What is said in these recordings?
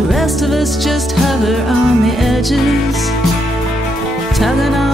The rest of us just hover on the edges, tugging on.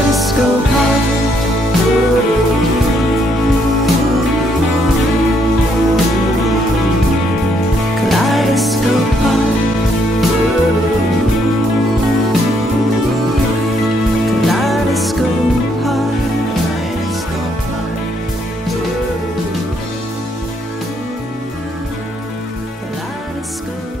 school.